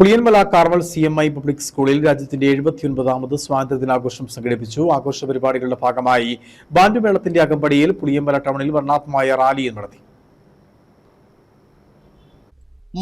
Puliyanmala Carmel C M I public സ്കൂളിൽ രാജ്യത്തിന്റെ എഴുപത്തിയൊൻപതാമത് സ്വാതന്ത്ര്യ ദിനാഘോഷം സംഘടിപ്പിച്ചു. ആഘോഷ പരിപാടികളുടെ ഭാഗമായി ബാൻഡുമേളത്തിന്റെ അകമ്പടിയിൽ പുളിയൻമല ടൗണിൽ വർണാഭമായ റാലിയും നടത്തി.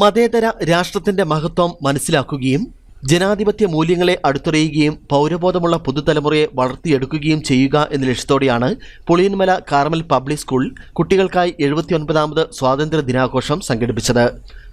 മതേതര രാഷ്ട്രത്തിന്റെ മഹത്വം മനസ്സിലാക്കുകയും ജനാധിപത്യ മൂല്യങ്ങളെ അടുത്തറിയുകയും പൗരബോധമുള്ള പുതുതലമുറയെ വളർത്തിയെടുക്കുകയും ചെയ്യുക എന്ന ലക്ഷ്യത്തോടെയാണ് പുളിയൻമല കാർമൽ പബ്ലിക് സ്കൂൾ കുട്ടികൾക്കായി എഴുപത്തിയൊൻപതാമത് സ്വാതന്ത്ര്യ ദിനാഘോഷം സംഘടിപ്പിച്ചത്.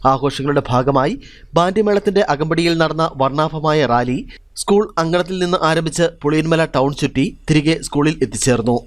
ആഘോഷങ്ങളുടെ ഭാഗമായി ബാൻഡ്യമേളത്തിന്റെ അകമ്പടിയിൽ നടന്ന വർണാഭമായ റാലി സ്കൂൾ അങ്കണത്തിൽ നിന്ന് ആരംഭിച്ച് പുളിയൻമല ടൗൺ ചുറ്റി തിരികെ സ്കൂളിൽ എത്തിച്ചേർന്നു.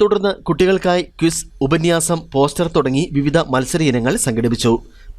തുടർന്ന് കുട്ടികൾക്കായി ക്വിസ് ഉപന്യാസം പോസ്റ്റർ തുടങ്ങി വിവിധ മത്സര ഇനങ്ങൾ സംഘടിപ്പിച്ചു.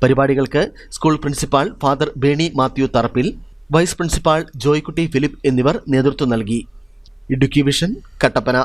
പരിപാടികൾക്ക് school principal father Bernie Mathew Tharappil vice principal Joykutty Philip എന്നിവർ നേതൃത്വം നൽകി. ഇടുക്കി വിഷൻ കട്ടപ്പന.